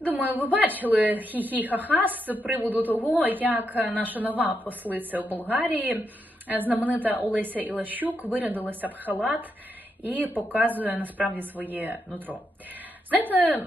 Думаю, ви бачили хі-хі ха-ха з приводу того, як наша нова послиця у Болгарії, е, знаменита Олеся Ілащук, вирядилася в халат і показує насправді своє нутро. Знаєте,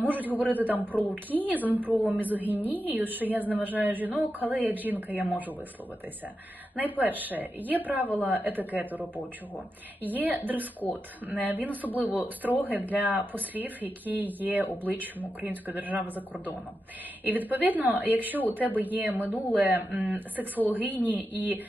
можуть говорити там про лукізм, про мізогінію, що я зневажаю жінок, але як жінка я можу висловитися. Найперше, є правила етикету робочого, є дрес-код. Е, Він особливо строгий для послів, які є обличчям української держави за кордоном. І відповідно, якщо у тебе є минуле сексологині і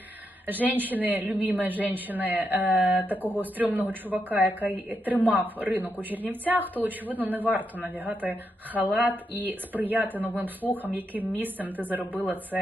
женщини, любімої женщини, е, такого стрьомного чувака, який тримав ринок у Чернівцях, то очевидно не варто надягати халат і сприяти новим слухам, яким місцем ти заробила це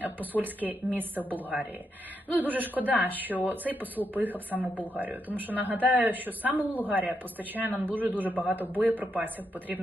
е, посольське місце в Болгарії. Ну і дуже шкода, що цей посол поїхав саме в Болгарію, тому що нагадаю, що саме Болгарія постачає нам дуже дуже багато боєприпасів потрібно.